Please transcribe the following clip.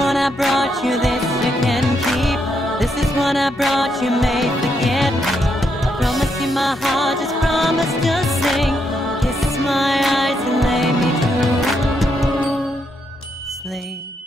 what I brought you, this you can keep. This is what I brought you, may forget. I promise you my heart, just promise to sing. Kiss my eyes and lay me to sleep.